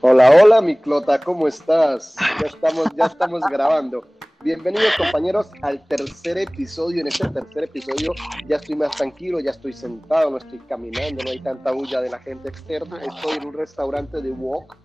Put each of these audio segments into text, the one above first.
Hola, hola, mi clota, ¿cómo estás? Ya estamos, ya estamos grabando. Bienvenidos compañeros al tercer episodio. En este tercer episodio ya estoy más tranquilo, ya estoy sentado, no estoy caminando, no hay tanta bulla de la gente externa. Estoy en un restaurante de wok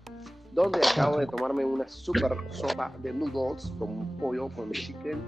donde acabo de tomarme una super sopa de noodles con pollo, con chicken.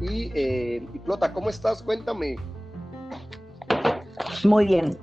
Y, eh, y Clota, ¿cómo estás? Cuéntame. Muy bien.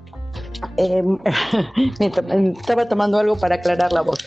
Eh, estaba tomando algo para aclarar la voz.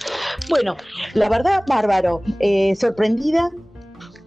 Bueno, la verdad, bárbaro. Eh, sorprendida,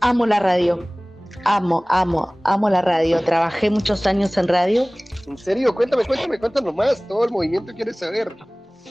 amo la radio. Amo, amo, amo la radio. Trabajé muchos años en radio. ¿En serio? Cuéntame, cuéntame, cuéntanos más. Todo el movimiento quiere saber.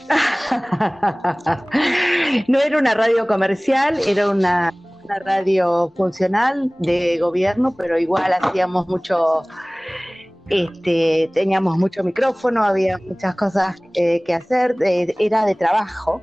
no era una radio comercial, era una, una radio funcional de gobierno, pero igual hacíamos mucho este, teníamos mucho micrófono, había muchas cosas eh, que hacer, eh, era de trabajo.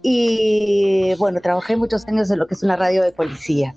Y bueno, trabajé muchos años en lo que es una radio de policía.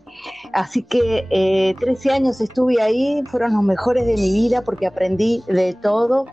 Así que eh, 13 años estuve ahí, fueron los mejores de mi vida porque aprendí de todo.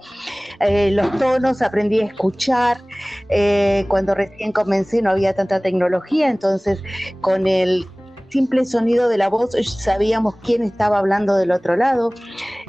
Eh, los tonos, aprendí a escuchar. cuando recién comencé no había tanta tecnología, entonces con el simple sonido de la voz sabíamos quién estaba hablando del otro lado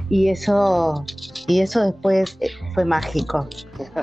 y eso y eso después eh, fue mágico.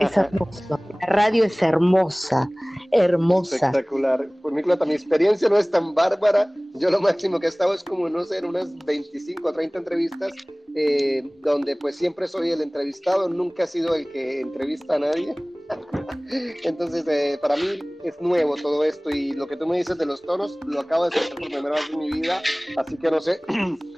Es hermoso. La radio es hermosa, hermosa. Espectacular. Por mi mi experiencia no es tan bárbara. Yo lo máximo que he estado es como, no sé, en unas 25 o 30 entrevistas, eh, donde pues siempre soy el entrevistado, nunca he sido el que entrevista a nadie. Entonces, eh, para mí es nuevo todo esto y lo que tú me dices de los tonos, lo acabo de escuchar por primera vez en mi vida, así que no sé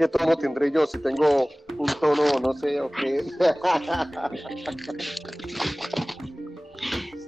qué tono tendré yo, si tengo un tono, no sé, o qué.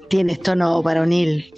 Tienes tono varonil.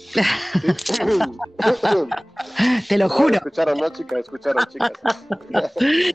Te lo juro. Escucharon, ¿no, chicas? Escucharon, chicas.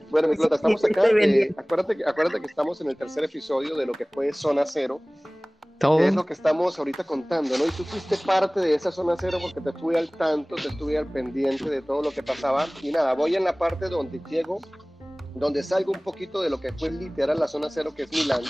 bueno, mi clota, estamos acá. Eh, acuérdate, acuérdate que estamos en el tercer episodio de lo que fue Zona Cero es lo que estamos ahorita contando, ¿no? Y tú fuiste parte de esa zona cero porque te estuve al tanto, te estuve al pendiente de todo lo que pasaba. Y nada, voy en la parte donde llego, donde salgo un poquito de lo que fue literal la zona cero, que es Milán.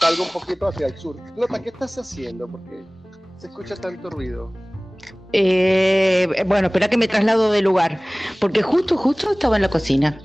Salgo un poquito hacia el sur. Lota, ¿qué estás haciendo? Porque se escucha tanto ruido. Eh, bueno, espera que me traslado de lugar, porque justo, justo estaba en la cocina.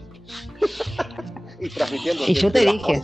y transmitiendo. Y yo te dije,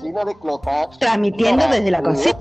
transmitiendo desde la cocina.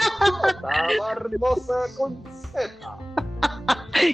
con Z.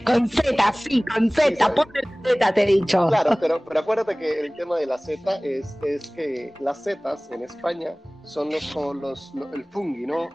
Con Z, sí, con Z, ponle Z, te he dicho. Claro, pero, pero acuérdate que el tema de la Z es, es que las Zetas en España son los, los, los el fungi, ¿no?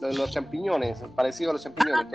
los, champiñones, parecido a los champiñones.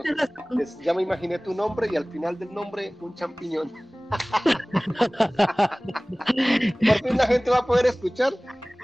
Entonces, ya me imaginé tu nombre y al final del nombre un champiñón. Por fin la gente va a poder escuchar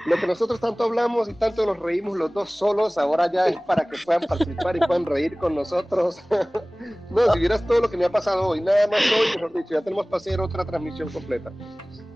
lo que nosotros tanto hablamos y tanto nos reímos los dos solos, ahora ya es para que puedan participar y puedan reír con nosotros. no, si vieras todo lo que me ha pasado hoy, nada más hoy, mejor dicho, ya tenemos para hacer otra transmisión completa.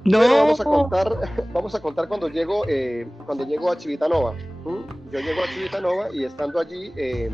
No. vamos a contar, vamos a contar cuando llego, eh, cuando llego a Chivitanova. Yo llego a Chivitanova y estando allí, eh,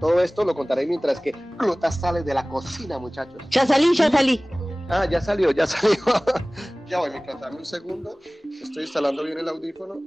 todo esto lo contaré mientras que Clota sale de la cocina, muchachos. Ya salí, ya salí. Ah, ya salió, ya salió. ya voy, mi dame un segundo. Estoy instalando bien el audífono.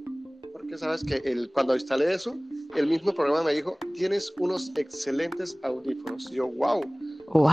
Porque sabes que el, cuando instalé eso, el mismo programa me dijo: Tienes unos excelentes audífonos. Y yo, wow. Wow.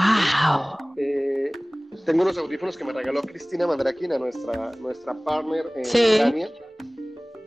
Eh, tengo unos audífonos que me regaló Cristina Mandraquina, nuestra, nuestra partner en sí.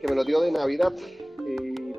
que me los dio de Navidad.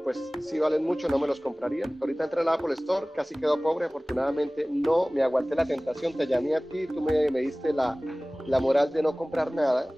Pues sí valen mucho, no me los compraría. Ahorita entré al Apple Store, casi quedó pobre, afortunadamente no me aguanté la tentación, te llamé a ti, tú me, me diste la, la, moral de no comprar nada.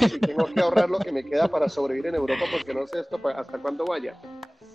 Y tengo que ahorrar lo que me queda para sobrevivir en Europa porque no sé esto hasta cuándo vaya.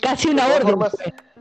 Casi una hora.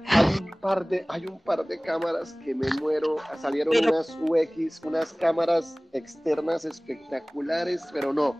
Hay un, par de, hay un par de cámaras que me muero. Salieron unas UX, unas cámaras externas espectaculares, pero no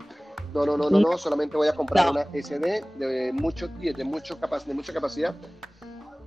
no, no, no, no, no, solamente voy a comprar una SD de mucho, de, mucho de mucha capacidad.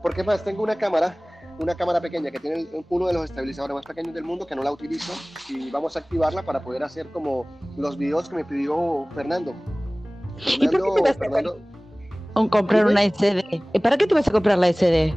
Porque más, tengo una cámara, una cámara pequeña que tiene uno de los estabilizadores más pequeños del mundo que no la utilizo y vamos a activarla para poder hacer como los videos que me pidió Fernando. Fernando, ¿Y Fernando comprar una SD? ¿Para qué te vas a comprar la SD?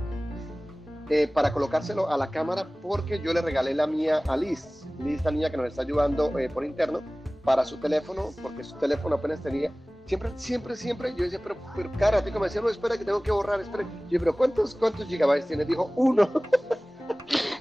Eh, para colocárselo a la cámara porque yo le regalé la mía a Liz. Liz, la niña que nos está ayudando eh, por interno, para su teléfono, porque su teléfono apenas tenía, siempre, siempre, siempre, yo decía, pero, pero cara, me decía, no, espera que tengo que borrar, espera. Yo, pero ¿cuántos, cuántos gigabytes tiene? Dijo, uno.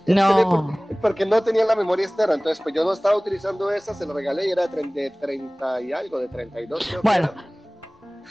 No. Porque, no tenía la memoria externa, entonces pues yo no estaba utilizando esa, se lo regalé y era de 30 y algo, de 32. Creo bueno.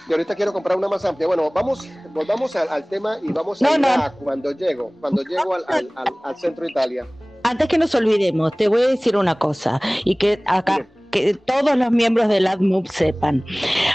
Y ahorita quiero comprar una más amplia. Bueno, vamos, volvamos al, tema y vamos a ir a cuando llego, cuando llego al, al, al, centro de Italia. Antes que nos olvidemos, te voy a decir una cosa y que acá que todos los miembros del AdMove sepan.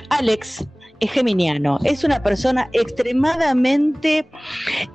Alex es geminiano, es una persona extremadamente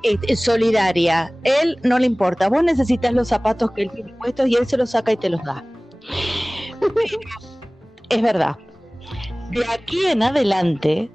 eh, solidaria. Él no le importa, vos necesitas los zapatos que él tiene puestos y él se los saca y te los da. es verdad. De aquí en adelante,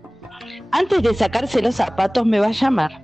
antes de sacarse los zapatos, me va a llamar.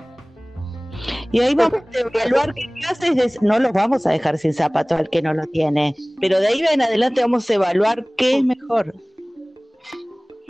Y ahí vamos a evaluar qué clases no los vamos a dejar sin zapatos al que no lo tiene, pero de ahí en adelante vamos a evaluar qué es mejor.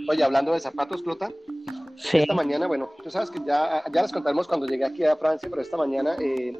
Oye, hablando de zapatos, Clota, esta mañana, bueno, tú sabes que ya, ya les contaremos cuando llegué aquí a Francia, pero esta mañana, eh,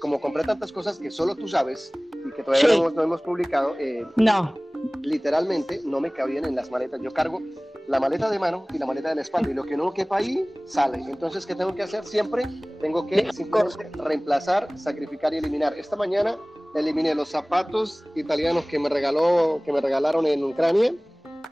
como compré tantas cosas que solo tú sabes y que todavía no, hemos, publicado, eh, no. Literalmente no me cabían en las maletas. Yo cargo la maleta de mano y la maleta de la espalda y lo que no quepa ahí sale. Entonces, ¿qué tengo que hacer siempre? Tengo que simplemente reemplazar, sacrificar y eliminar. Esta mañana eliminé los zapatos italianos que me regaló, que me regalaron en Ucrania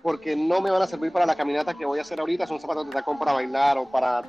porque no me van a servir para la caminata que voy a hacer ahorita. Son zapatos de tacón para bailar o para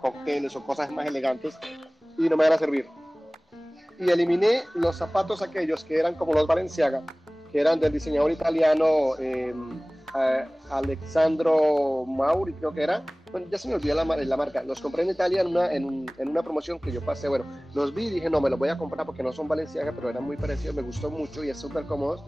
cócteles o cosas más elegantes y no me van a servir. Y eliminé los zapatos aquellos que eran como los Balenciaga, que eran del diseñador italiano em, Alexandro Mauri, creo que era. Bueno, ya se me olvidó la, la marca. Los compré en Italia en una, en, en una promoción que yo pasé. Bueno, los vi y dije, no, me los voy a comprar porque no son Balenciaga, pero eran muy parecidos, me gustó mucho y es súper cómodos.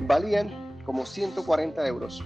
Valían como 140 euros.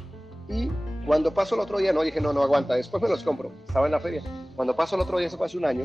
Y cuando pasó el otro día, no dije, no, no aguanta, después me los compro. Estaba en la feria. Cuando pasó el otro día, eso fue hace un año,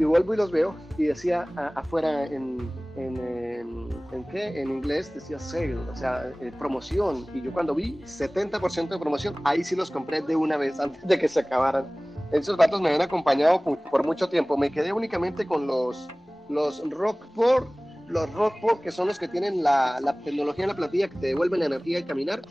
y vuelvo y los veo, y decía afuera en, en, en, qué? En inglés decía sale, o sea, eh, promoción. Y yo cuando vi 70% de promoción, ahí sí los compré de una vez antes de que se acabaran. Esos datos me habían acompañado por, mucho tiempo. Me quedé únicamente con los, los Rockport los Rockport, que son los que tienen la, tecnología en la plantilla que te devuelven la energía al caminar.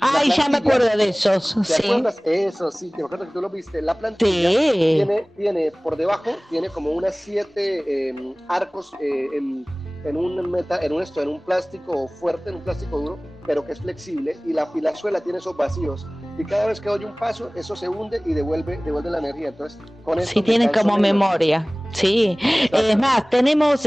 Ay, ya me acuerdo de esos. ¿Te sí. acuerdas? Eso, sí, te acuerdo que tú lo viste. La plantilla tiene, tiene por debajo, tiene como unas siete em, arcos eh, en, en, un meta, en un esto, en un plástico fuerte, en un plástico duro, pero que es flexible, y la, y suela tiene esos vacíos. Y cada vez que doy un paso, eso se hunde y devuelve, devuelve la energía. Entonces, con eso. Sí, tiene como memoria. Sí, es más, tenemos,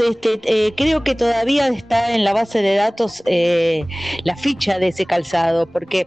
este, eh, creo que todavía está en la base de datos eh, la ficha de ese calzado, porque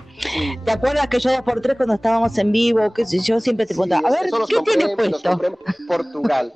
¿te acuerdas que yo dos por tres cuando estábamos en vivo, que yo siempre te preguntaba, a ver, ¿qué tiene puesto? Portugal.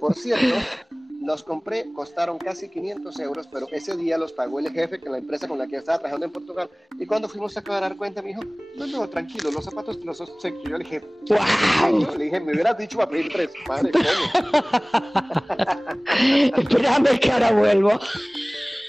Por cierto, los compré, costaron casi 500 euros, pero ese día los pagó el jefe, que la empresa con la que estaba trabajando en Portugal. Y cuando fuimos a dar cuenta, me dijo, no, no, tranquilo, los zapatos los obsequio. Yo le dije, wow. le dije, me hubieras dicho para pedir tres. Madre, Espérame que ahora vuelvo.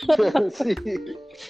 sí.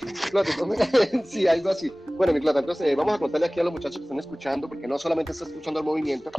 sí, algo así. Bueno, mi Clota, entonces eh, vamos a contarle aquí a los muchachos que están escuchando, porque no solamente están escuchando el movimiento,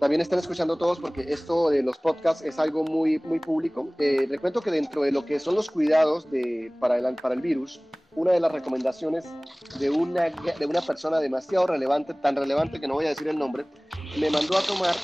también están escuchando todos, porque esto de los podcasts es algo muy, muy público. Eh, que dentro de lo que son los cuidados de, para, el, para el virus, una de las recomendaciones de una, de una persona demasiado relevante, tan relevante que no voy a decir el nombre, me mandó a tomar,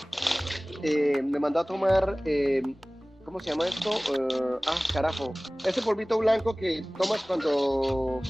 eh, me mandó a tomar eh, ¿cómo se llama esto? Uh, ah, carajo. Ese polvito blanco que tomas cuando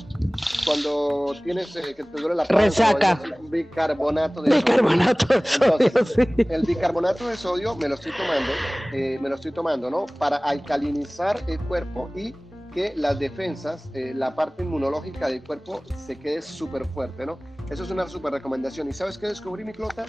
cuando tienes eh, que te duele la panza. Resaca. Bicarbonato de bicarbonato sodio. De sodio El bicarbonato de sodio me lo estoy tomando, eh, me lo estoy tomando, ¿no? Para alcalinizar el cuerpo y que las defensas, eh, la parte inmunológica del cuerpo se quede súper fuerte, ¿no? Eso es una súper recomendación. ¿Y sabes qué descubrí, mi clota?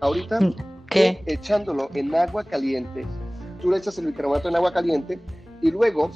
Ahorita, ¿Qué? echándolo en agua caliente, tú le echas el bicarbonato en agua caliente y luego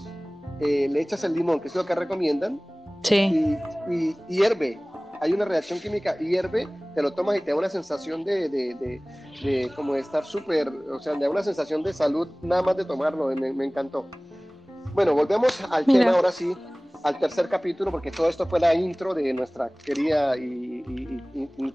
eh, le echas el limón, que es lo que recomiendan, sí. y, hierve. Hay una reacción química, hierve, te lo tomas y te da una sensación de, de, de, como de estar súper, o sea, te da una sensación de salud nada más de tomarlo, me, encantó. Bueno, volvemos al tema ahora sí, al tercer capítulo, porque todo esto fue la intro de nuestra querida y,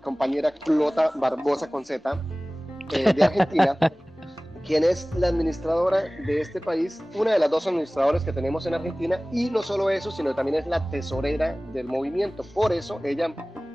compañera Clota Barbosa con Z, eh, de Argentina. quien es la administradora de este país, una de las dos administradoras que tenemos en Argentina, y no solo eso, sino también es la tesorera del movimiento. Por eso ella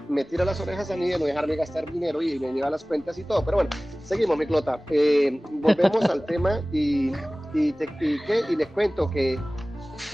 me tira las orejas a mí de no dejarme gastar dinero y me lleva las cuentas y todo. Pero bueno, seguimos, mi clota. Eh, volvemos al tema y, y, y les cuento que,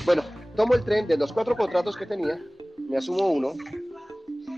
bueno, tomo el tren de los cuatro contratos que tenía, me asumo uno,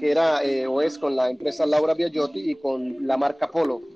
que era eh, o es con la empresa Laura Biagiotti y con la marca Polo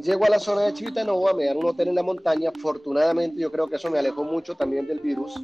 Llego a la zona de Chivitanova, me dan un hotel en la montaña. Afortunadamente, yo creo que eso me alejó mucho también del virus,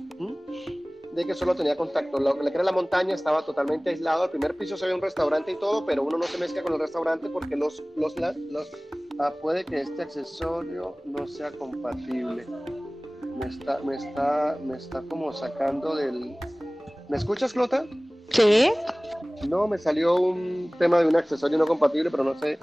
de que solo tenía contacto. Lo que era la montaña estaba totalmente aislado. Al primer piso se ve un restaurante y todo, pero uno no se mezcla con el restaurante porque los, los, los ah, puede que este accesorio no sea compatible. Me está, me está, me está como sacando del. ¿Me escuchas, Clota? Sí. No, me salió un tema de un accesorio no compatible, pero no sé,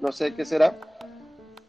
no sé qué será.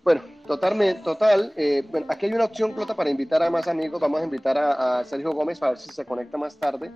Bueno, totalmente, total. Eh, bueno, aquí hay una opción, Clota, para invitar a más amigos. Vamos a invitar a, Sergio Gómez para ver si se conecta más tarde.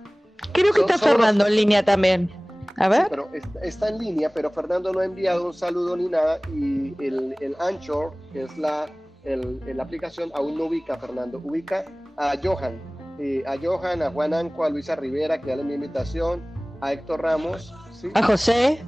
Creo que está Fernando en línea también. A ver. pero está, en línea, pero Fernando no ha enviado un saludo ni nada. Y el, el Anchor, que es la, el, la aplicación, aún no ubica a Fernando. Ubica a Johan. Eh, a Johan, a Juan Anco, a Luisa Rivera, que ya le mi invitación, a Héctor Ramos. A José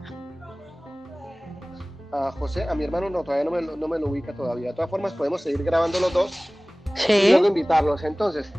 a José, a mi hermano no, todavía no me, no me lo ubica todavía. De todas formas, podemos seguir grabando los dos sí. y luego invitarlos. Entonces,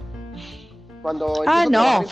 cuando... Ah, no,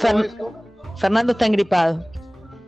Fernando está engripado.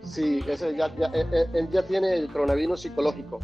Sí, ese ya, ya, eh, eh, él, ya tiene el coronavirus psicológico.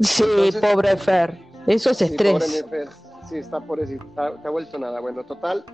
sí, pobre Fer, eso es estrés. Sí, pobre sí, está por eso, está, está vuelto nada. Bueno, total,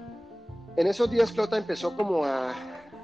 en esos días Clota empezó como a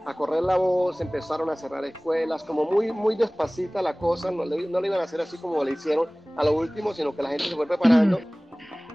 a correr la voz, empezaron a cerrar escuelas, como muy, muy despacita la cosa, no le, no le iban a hacer así como le hicieron a lo último, sino que la gente se fue preparando.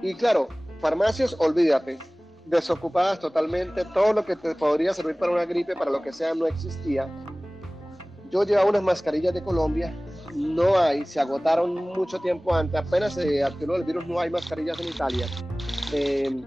Y claro, farmacias, olvídate, desocupadas totalmente, todo lo que te podría servir para una gripe, para lo que sea, no existía. Yo llevaba unas mascarillas de Colombia, no hay, se agotaron mucho tiempo antes, apenas se activó el virus, no hay mascarillas en Italia. Eh,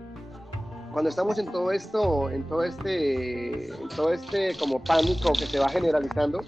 cuando estamos en todo esto, en todo este, en todo este como pánico que se va generalizando,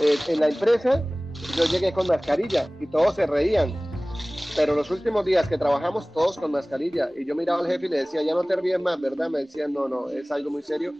eh, en la empresa yo llegué con mascarilla y todos se reían. Pero los últimos días que trabajamos todos con mascarilla y yo miraba al jefe y le decía, ya no te ríes más, ¿verdad? Me decían, no, no, es algo muy serio.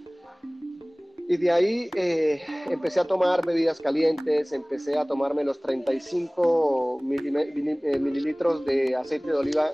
Y de ahí eh, empecé a tomar bebidas calientes, empecé a tomarme los 35 eh, mililitros de aceite de oliva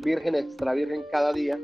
virgen, extra virgen cada día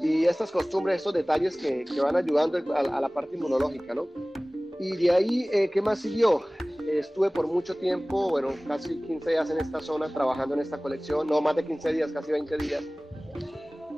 y estas costumbres, estos detalles que, que van ayudando a, la parte inmunológica, ¿no? Y de ahí, eh, ¿qué más siguió? estuve por mucho tiempo, bueno, casi 15 días en esta zona trabajando en esta colección, no más de 15 días, casi 20 días.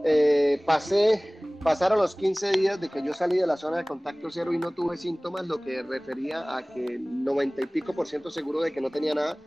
Eh, pasé, pasaron los 15 días de que yo salí de la zona de contacto cero y no tuve síntomas, lo que refería a que 90 y pico por ciento seguro de que no tenía nada.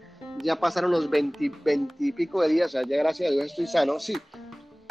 Ya pasaron los 20, 20 y pico de días, o sea, ya gracias a Dios estoy sano, sí,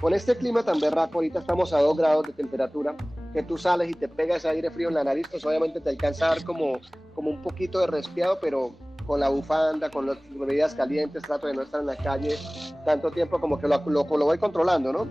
con este clima tan berraco, ahorita estamos a 2 grados de temperatura, que tú sales y te pegas aire frío en la nariz, pues obviamente te alcanza a dar como, como un poquito de resfriado, pero con la bufanda, con las bebidas calientes, trato de no estar en la calle tanto tiempo como que lo, lo, voy controlando, ¿no?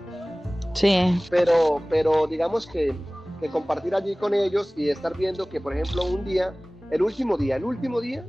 Sí. Pero, pero digamos que, que compartir allí con ellos y estar viendo que, por ejemplo, un día, el último día, el último día,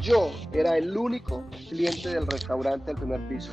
yo era el único cliente del restaurante del primer piso.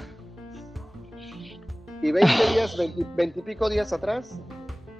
Y 20 días, 20, y pico días atrás,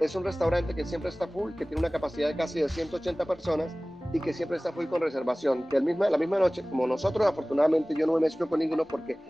es un restaurante que siempre está full, que tiene una capacidad de casi de 180 personas y que siempre está full con reservación. Que el misma, la misma noche, como nosotros, afortunadamente yo no me mezclo con ninguno porque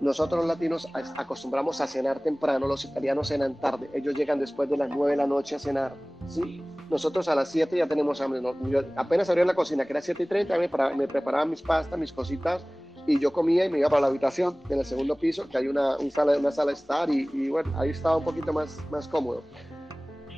nosotros los latinos acostumbramos a cenar temprano, los italianos cenan tarde, ellos llegan después de las 9 de la noche a cenar. ¿sí? Nosotros a las 7 ya tenemos hambre. Yo apenas abrí la cocina, que era 7 y 30, me, me mis pastas, mis cositas y yo comía y me iba para la habitación en el segundo piso, que hay una, un sala, una sala de estar y, y, bueno, ahí estaba un poquito más, más cómodo.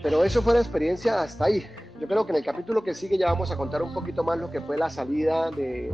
Pero eso fue la experiencia hasta ahí. Yo creo que en el capítulo que sigue ya vamos a contar un poquito más lo que fue la salida de,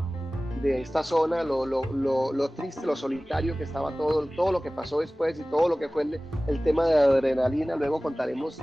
de esta zona, lo, lo, lo, triste, lo solitario que estaba todo, todo lo que pasó después y todo lo que fue el, el tema de adrenalina. Luego contaremos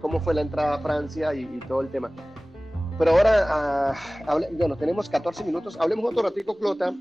cómo fue la entrada a Francia y, todo el tema. Pero ahora, uh, bueno, tenemos 14 minutos. Hablemos otro ratico, Clota,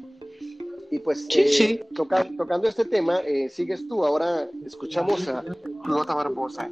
y pues eh, tocando este tema, eh, sigues tú. Ahora escuchamos a Clota Barbosa.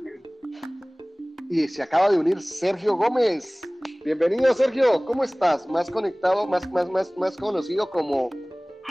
Y se acaba de unir Sergio Gómez. Bienvenido, Sergio. ¿Cómo estás? Más conectado, más, más, más, más conocido como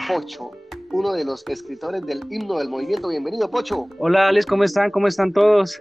Pocho. uno de los escritores del himno del movimiento. Bienvenido, Pocho. Hola, Alex, ¿cómo están? ¿Cómo están todos?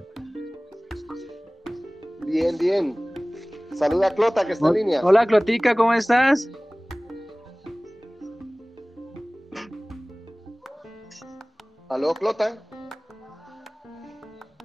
Bien, bien. Saluda a Clota, que está en línea. Hola, Clotica, ¿cómo estás? Aló, Clota.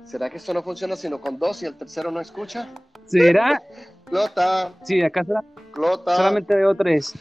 ¿Será que esto no funciona sino con dos y el tercero no escucha? ¿Será? Clota. Sí, acá Clota. solamente veo tres.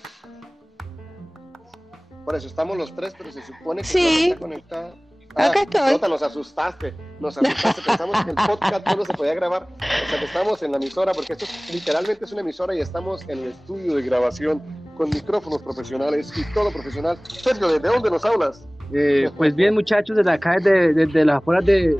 Por eso estamos los tres, pero se supone que Sí. Está conectada. Ah, Acá estoy. Clota, nos asustaste. Nos asustaste. Pensamos que el podcast no se podía grabar. O sea, que estamos en la emisora, porque esto es- literalmente es una emisora y estamos en el estudio de grabación con micrófonos profesionales y todo profesional. Sergio, ¿desde dónde nos hablas? Eh, pues bien, muchachos, desde acá, desde, desde las afueras de,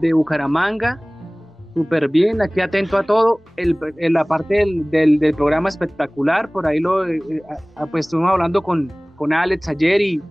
de Bucaramanga, súper bien, aquí atento a todo. El, en la parte del, del, del programa espectacular, por ahí lo, eh, eh, pues estuvimos hablando con, con Alex ayer y,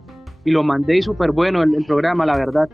y lo mandé y súper bueno el, el programa, la verdad.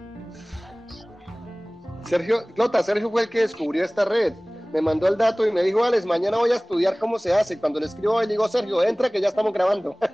Sergio, Clota, Sergio fue el que descubrió esta red. Me mandó el dato y me dijo, Alex, mañana voy a estudiar cómo se hace. Y cuando le escribo, le digo, Sergio, entra que ya estamos grabando.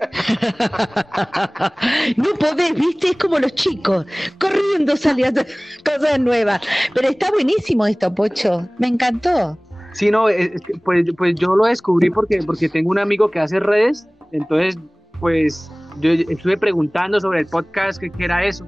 No podés, viste, es como los chicos, corriendo saliendo cosas nuevas. Pero está buenísimo esto, Pocho, me encantó. Sí, no, que, pues, pues yo lo descubrí porque, porque tengo un amigo que hace redes, entonces, pues yo estuve preguntando sobre el podcast, qué qué era eso,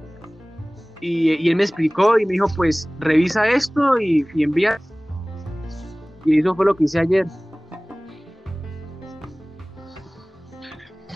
y, y él me explicó y me dijo, pues revisa esto y, y envía. Y eso fue lo que hice ayer.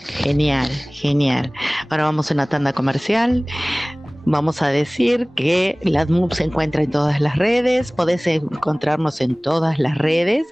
Genial, genial. Ahora vamos a una tanda comercial. Vamos a decir que la MUB se encuentra en todas las redes, podés encontrarnos en todas las redes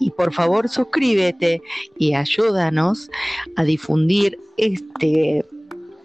y por favor suscríbete y ayúdanos a difundir este,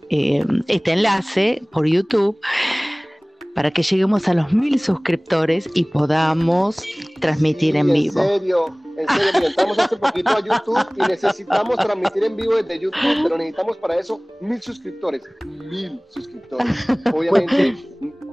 eh, este enlace por YouTube para que lleguemos a los mil suscriptores y podamos transmitir Sí, en vivo. En serio, en serio, mira, entramos hace poquito a YouTube y necesitamos transmitir en vivo desde YouTube, pero necesitamos para eso mil suscriptores. Mil suscriptores. Obviamente,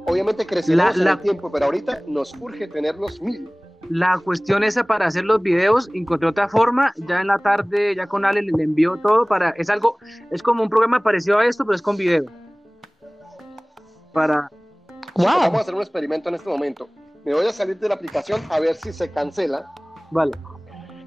obviamente creceremos La- en la- el tiempo, pero ahorita nos urge tener los mil. La cuestión esa para hacer los videos, encontré otra forma, ya en la tarde, ya con Ale le envió todo para, es algo, es como un programa parecido a esto, pero es con video. Para, Chicos, Vamos a ¡Wow! hacer un experimento en este momento. Me voy a salir de la aplicación a ver si se cancela. vale.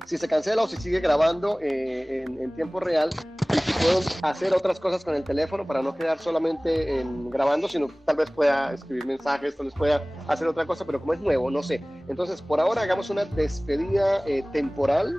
si se cancela o si sigue grabando eh, en, en tiempo real y si puedo hacer otras cosas con el teléfono para no quedar solamente en grabando, sino tal vez pueda escribir mensajes, tal vez pueda hacer otra cosa, pero como es nuevo, no sé. Entonces, por ahora hagamos una despedida eh, temporal,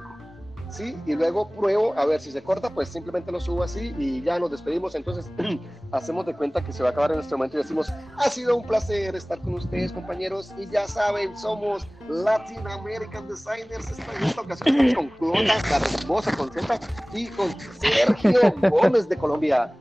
¿sí? Y luego pruebo a ver si se corta, pues simplemente lo subo así y ya nos despedimos. Entonces, hacemos de cuenta que se va a acabar en este momento y decimos, ha sido un placer estar con ustedes, compañeros, y ya saben, somos Latin American Designers. Esta, en esta ocasión estamos con Clota, la hermosa con Z, y con Sergio Gómez de Colombia.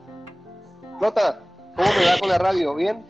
Clota, ¿cómo me va con la radio? ¿Bien?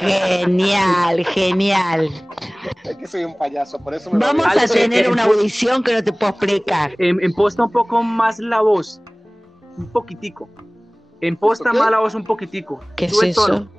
Genial, genial. Es que soy un payaso, por eso me va Vamos a tener eh, una eh, audición que no te puedo explicar. En, en posta un poco más la voz, un poquitico. En posta más la voz un poquitico. ¿Qué es Sube eso? tono.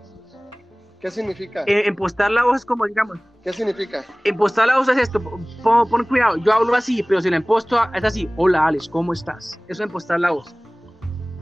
¿Qué significa? En, en postar la voz es como, digamos, ¿Qué significa? en postar la voz es esto, pon, pon cuidado, yo hablo así, pero si la imposto es así, hola Alex, ¿cómo estás? Eso en postar la voz.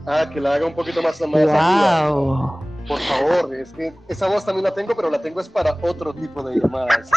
Ah, que la haga un poquito más, más. Wow. Por favor, es que esa voz también la tengo, pero la tengo es para otro tipo de llamadas.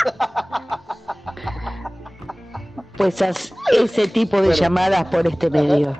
Pues haz ese tipo de Bueno. llamadas por este medio.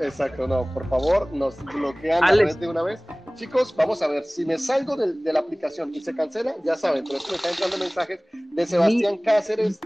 Exacto, no, por favor, nos bloquean la Alex. red de una vez. Chicos, vamos a ver, si me salgo de, la aplicación y se cancela, ya saben, pero es que me están entrando mensajes de Sebastián Cáceres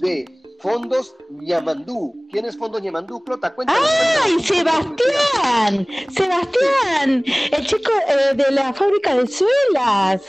de Fondos Ñamandú. ¿Quién es Fondos Ñamandú? Clota, cuéntanos. ¡Ay. Sebastián! ¡Sebastián! El chico eh, de la fábrica de suelas.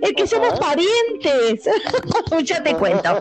El que Ajá. somos parientes. ya te cuento.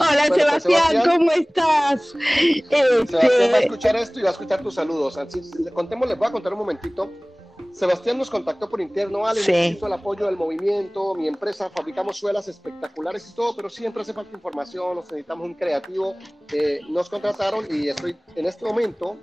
Hola, pues, Sebastián, Sebastián. ¿cómo estás? Sebastián va a Este, escuchar esto y va a escuchar tus saludos. Así, le contemos, les voy a contar un momentito. Sebastián nos contactó por interno, Ale, Sí. necesito el apoyo del movimiento, mi empresa fabricamos suelas espectaculares y todo, pero siempre hace falta información, nos necesitamos un creativo. Eh, nos contrataron y estoy en este momento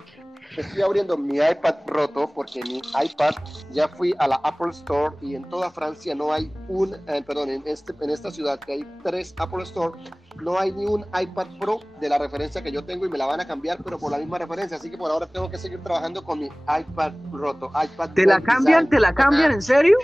estoy abriendo mi iPad roto porque mi iPad ya fui a la Apple Store y en toda Francia no hay un, eh, perdón, en, este, en esta ciudad que hay tres Apple Store, no hay ni un iPad Pro de la referencia que yo tengo y me la van a cambiar, pero por la misma referencia. Así que por ahora tengo que seguir trabajando con mi iPad roto. iPad ¿Te la cambian? ¿Te la cambian? ¿En serio?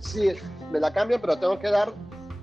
Sí, me la cambian, pero tengo que dar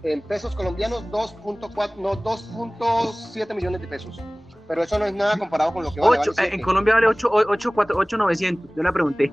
en pesos colombianos 2.4, no, 2.7 millones de pesos. Pero eso no es nada comparado con lo que vale. en Colombia vale 8.900, yo la pregunté.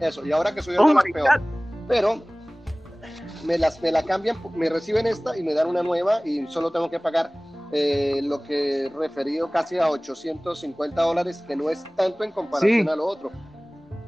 Eso, y ahora que soy oh peor. Pero me, las, me la cambian, me reciben esta y me dan una nueva y solo tengo que pagar eh, lo que referido casi a 850 dólares, que no es tanto en comparación a lo otro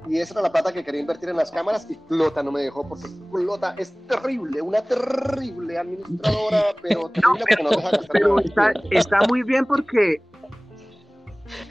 y esa era la plata que quería invertir en las cámaras y Clota no me dejó porque Clota es terrible, una terrible administradora, pero terrible porque no deja Pero está, está muy bien porque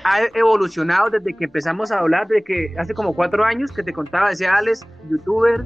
ha evolucionado desde que empezamos a hablar, de que hace como cuatro años que te contaba, decía Alex, youtuber,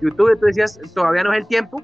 youtuber, tú decías, todavía no es el tiempo.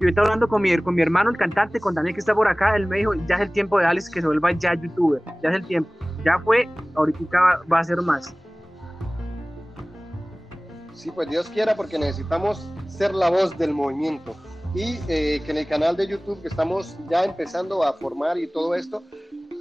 Y ahorita hablando con mi, con mi hermano, el cantante, con Daniel que está por acá, él me dijo, ya es el tiempo de Alex que se vuelva ya youtuber, ya es el tiempo. Ya fue, ahorita va a ser más. Sí, pues Dios quiera, porque necesitamos ser la voz del movimiento. Y eh, que en el canal de YouTube que estamos ya empezando a formar y todo esto,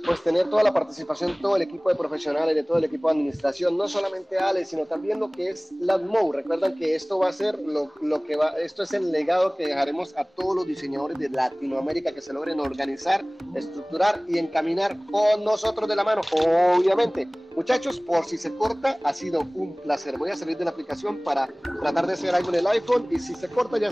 pues tener toda la participación, todo el equipo de profesionales, de todo el equipo de administración, no solamente Ale, sino también lo que es LADMO. Recuerdan que esto va a ser lo, lo, que va, esto es el legado que dejaremos a todos los diseñadores de Latinoamérica que se logren organizar, estructurar y encaminar con nosotros de la mano. Obviamente, muchachos, por si se corta, ha sido un placer. Voy a salir de la aplicación para tratar de hacer algo en el iPhone y si se corta, ya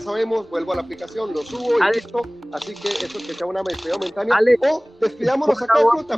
sabemos, vuelvo a la aplicación, lo subo y listo. Así que eso es que sea una maestría momentánea. o despidámonos acá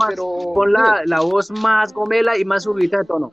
pero. Pon la, la, voz más gomela y más subida de tono.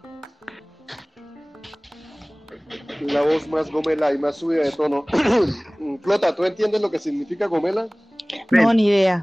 La voz más gomela y más subida de tono. Flota, ¿tú entiendes lo que significa gomela? No, ni idea.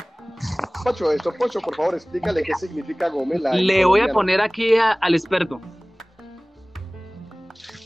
Pocho, esto, Pocho, por favor, explícale qué significa gomela. Le voy a poner aquí al experto.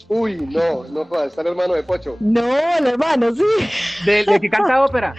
Uy, no, no puede está el hermano de Pocho. No, el hermano, sí. ¿De, de que canta ópera?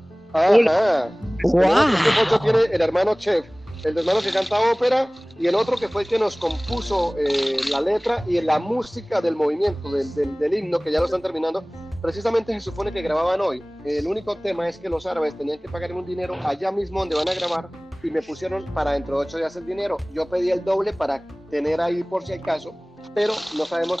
Ajá. Wow. tiene el hermano Chef, el hermano que canta ópera y el otro que fue el que nos compuso eh, la letra y la música del movimiento, del, del, himno, que ya lo están terminando. Precisamente se supone que grababan hoy. El único tema es que los árabes tenían que pagar un dinero allá mismo donde van a grabar y me pusieron para dentro de ocho días el dinero. Yo pedí el doble para tener ahí por si hay caso pero no sabemos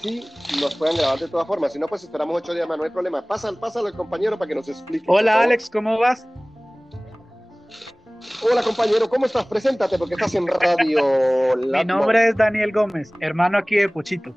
si nos puedan grabar de todas formas. Si no, pues esperamos ocho días más, no hay problema. Pásalo, pásalo al compañero para que nos explique. Hola Alex, ¿cómo vas? Hola compañero, ¿cómo estás? Preséntate porque estás en radio. Mi nombre es Daniel Gómez, hermano aquí de Pochito.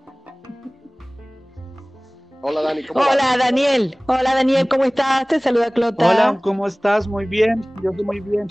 Hola Dani, ¿cómo Hola Daniel, hola Daniel, ¿cómo estás? Te saluda Clota. Hola, ¿cómo estás? Muy bien, yo estoy muy bien.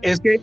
Es que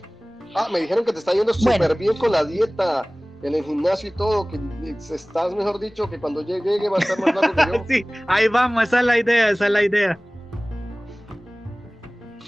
Ah, me dijeron que te está yendo súper bien con la dieta, en el gimnasio y todo, que estás, mejor dicho, que cuando llegue va a estar más largo que yo. sí, ahí vamos, esa es la idea, esa es la idea.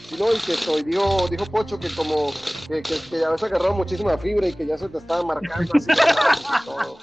Sí, no, y que soy, dijo, dijo Pocho que como que, que, que ya habías agarrado muchísima fibra y que ya se te estaba marcando así. todo.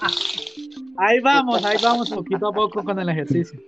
Ahí vamos, ahí vamos poquito a poco con el ejercicio.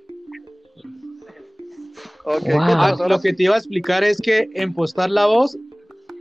Okay, ah, lo que te iba a explicar es que en postar la voz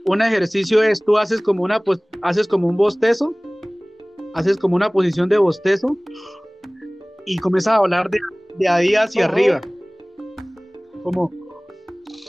un ejercicio es, tú haces como una, pues, haces como un bostezo, haces como una posición de bostezo y comienzas a hablar de, de ahí hacia arriba. Como,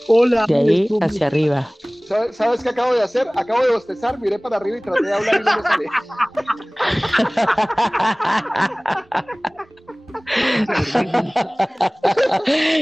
hola. De ahí hacia arriba. ¿Sabes, qué acabo de hacer? Acabo de bostezar, miré para arriba y traté de hablar y no me sale.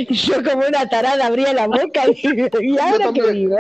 Yo como una tarada abría la boca y, y ahora que digo.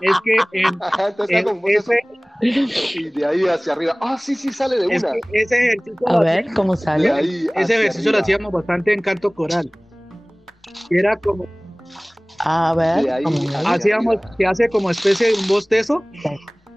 es que en, ese, y de ahí hacia arriba. Ah, sí, sí, sale de una. ese ejercicio A ver, ¿cómo sale? ese ejercicio lo hacíamos bastante en canto coral. Era como a ver, hacíamos, se hace como especie de un bostezo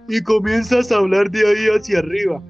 y comienzas a hablar de ahí hacia arriba.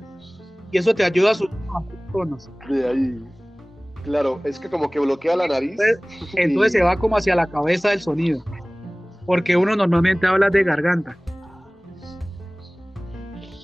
Y eso te ayuda a subir tonos. De ahí. Claro, es que como que bloquea la nariz. Entonces, se va como hacia la cabeza del sonido. Porque uno normalmente habla de garganta.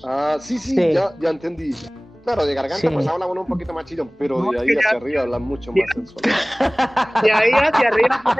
Ah, sí, sí, Ya, ya entendí. Claro, de garganta pues habla uno un poquito más chido, pero de ahí hacia arriba habla mucho más sensual. De ahí hacia arriba.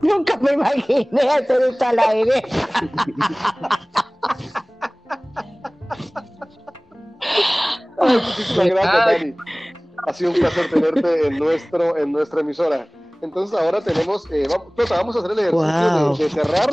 Nunca me imaginé hacer esto al aire. Ay, muchísimas gracias, Dani. Ha sido un placer tenerte en, nuestro, en nuestra emisora. Entonces ahora tenemos, eh, vamos, vamos a hacer el ejercicio Wow. de, de cerrar.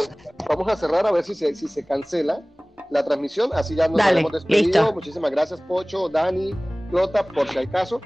Vamos a cerrar a ver si se, si se cancela la transmisión. Así ya nos Dale, hemos despedido. listo. Muchísimas gracias, Pocho, Dani, Clota, por si hay caso.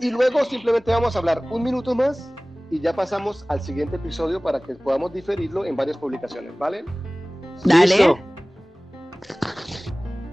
Y luego simplemente vamos a hablar un minuto más y ya pasamos al siguiente episodio para que podamos diferirlo en varias publicaciones, ¿vale? Dale. Listo.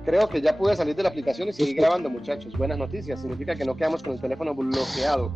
Creo que ya pude salir de la aplicación y seguir grabando, muchachos. Buenas noticias. Significa que no quedamos con el teléfono bloqueado.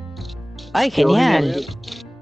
Ay, genial.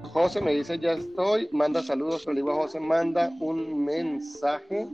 José me dice, ya estoy. Manda saludos, le digo a José, manda un mensaje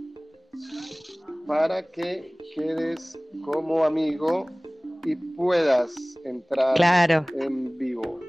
para que quedes como amigo y puedas entrar Claro. en vivo.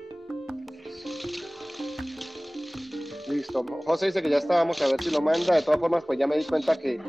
Listo. José dice que ya estábamos a ver si lo manda. De todas formas, pues ya me di cuenta que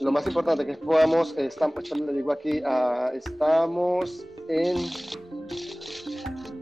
lo más importante que podamos, eh, estamos, yo le digo aquí, ah, estamos en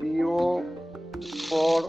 vivo por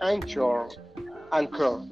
Anchor. Anchor.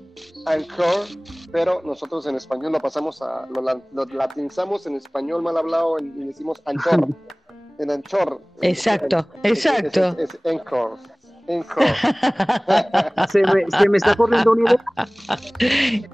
Anchor, pero nosotros en español lo pasamos a, lo, la- lo latinizamos en español mal hablado y decimos Anchor. en Anchor. Exacto, es- exacto. Es, es Anchor. Anchor. Se me, se me está corriendo una idea.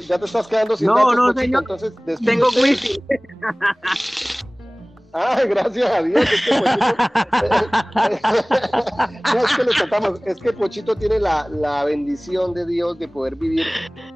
Ya te estás quedando sin No, datos, no, Pochito, entonces Tengo wifi. Ay, gracias a Dios. Es que Pochito, no, es que le contamos, es que Pochito tiene la, la bendición de Dios de poder vivir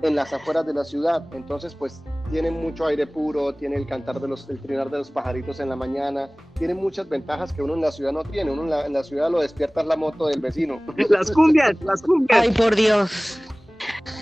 en las afueras de la ciudad. Entonces, pues tiene mucho aire puro, tiene el cantar de los, el trinar de los pajaritos en la mañana, tiene muchas ventajas que uno en la ciudad no tiene. Uno en la, en la ciudad lo despiertas la moto del vecino. Las cumbias, las cumbias. Ay, por Dios.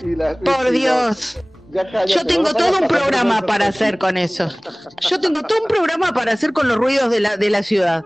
Y Por Dios. cállate, Yo tengo todo un programa para hacer con eso. Yo tengo todo un programa para hacer con los ruidos de la, de la ciudad.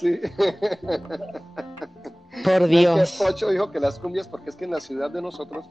Sí. Por Dios. que Pocho dijo que las cumbias, porque es que en la ciudad de nosotros,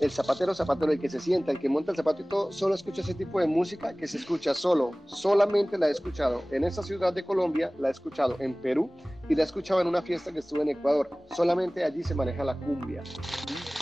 el zapatero, zapatero, el que se sienta, el que monta el zapato y todo, solo escucha ese tipo de música que se escucha solo. Solamente la he escuchado en esa ciudad de Colombia, la he escuchado en Perú y la he escuchado en una fiesta que estuve en Ecuador. Solamente allí se maneja la cumbia.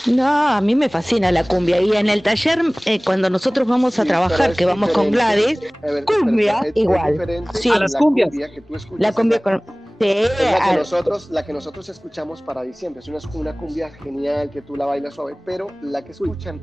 No, a mí me fascina la cumbia. Y en el taller, eh, cuando nosotros vamos a Sí, trabajar, que vamos con. Gladys, ver, Cumbia, es- igual. Sí. A las la cumbias. cumbia que tú escuchas la cumbia con... Sí, Es la que, al- nosotros, la que nosotros escuchamos para diciembre. Es una, una cumbia genial que tú la bailas suave, pero la que escuchan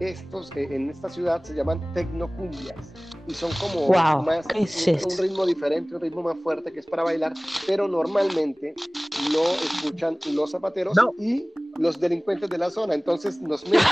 estos eh, en esta ciudad se llaman tecnocumbias y son como Guau, más ¿qué es un, un ritmo diferente, un ritmo más fuerte que es para bailar, pero normalmente lo escuchan los zapateros No. y los delincuentes de la zona, entonces nos meten.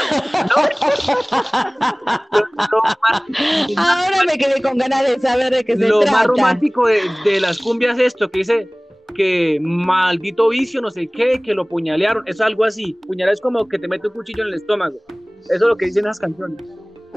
Ahora me quedé con ganas de saber de qué se Lo trata. más romántico de, de las cumbias es esto, que dice que maldito vicio, no sé qué, que lo puñalearon, es algo así. Puñalar es como que te mete un cuchillo en el estómago. Eso es lo que dicen esas canciones.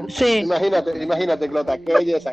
Sí. Imagínate, imagínate, Clota, qué belleza.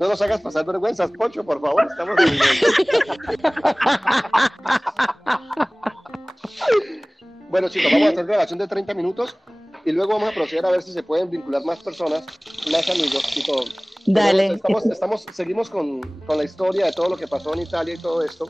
No nos hagas pasar vergüenzas, Pocho, por favor, estamos en Bueno, chicos, vamos a hacer grabación de 30 minutos y luego vamos a proceder a ver si se pueden vincular más personas, más amigos y todo. Dale. Estamos, estamos, seguimos con, con la historia de todo lo que pasó en Italia y todo esto.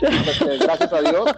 Pues, eh, gracias a Dios,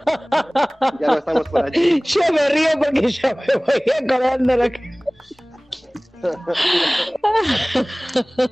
ya no estamos por allí. Yo me río porque yo me voy acordando lo que.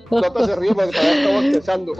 Clota se ríe porque todavía estamos pensando.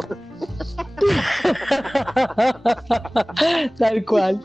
Tal cual.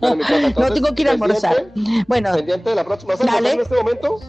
Bueno, No tengo que ir a almorzar. pendiente- Bueno, Pendiente de la próxima. ¿Vas a Dale. en este momento?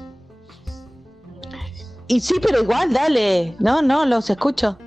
y sí, pero igual, dale. No, no, los escucho.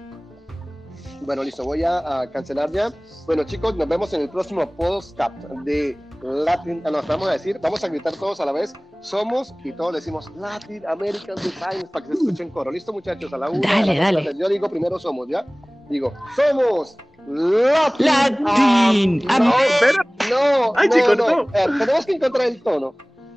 Bueno, listo, voy a, a cancelar ya. Bueno, chicos, nos vemos en el próximo podcast de Latin. ah, Nos vamos a decir, vamos a gritar todos a la vez. Somos y todos decimos Latin American Designs para que se escuchen en coro. Listo, muchachos, a la una. Dale, a la dale. Yo digo primero somos, ¿ya? Digo, somos Latin. Latin Ah, no, Espera. no, Ay, no, chico, no. no. Eh, tenemos que encontrar el tono.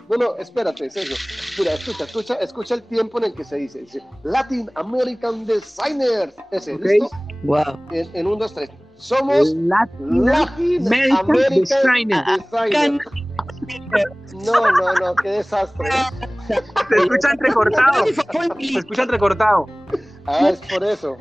No, no, espérate, es eso. Mira, escucha, escucha, escucha el tiempo en el que se dice. Dice Latin American Designers. Ese, Ok. ¿listo? Wow. En, en un, dos, tres. Somos Latin Latin American American Designer. Designers. No, no, no, qué desastre. Se escucha entrecortado. Se escucha entrecortado. Ah, es por eso.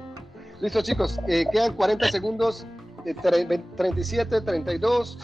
Listo, chicos, eh, quedan 40 segundos. eh, tre- ve- 37, 32,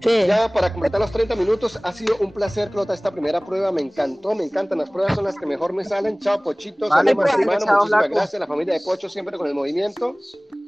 Ya para completar los 30 minutos, ha sido un placer, Clota, esta primera prueba. Me encantó, me encantan. Las pruebas son las que mejor me salen. Chao, Pochito. Vale, Saludos, pues, hermano. chao, Muchísimas gracias. La familia de Pocho siempre con el movimiento.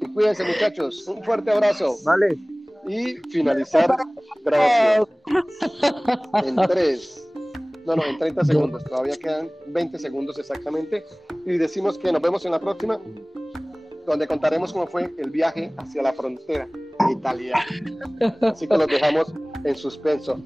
Y cuídense, muchachos. Un fuerte abrazo. Vale. Y finalizar grabación. En 3. No, no, en 30 segundos. Todavía quedan 20 segundos exactamente. Y decimos que nos vemos en la próxima, donde contaremos cómo fue el viaje hacia la frontera de Italia. Así que los dejamos en suspenso.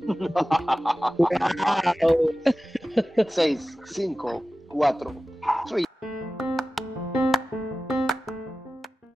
6, 5, 4, 3,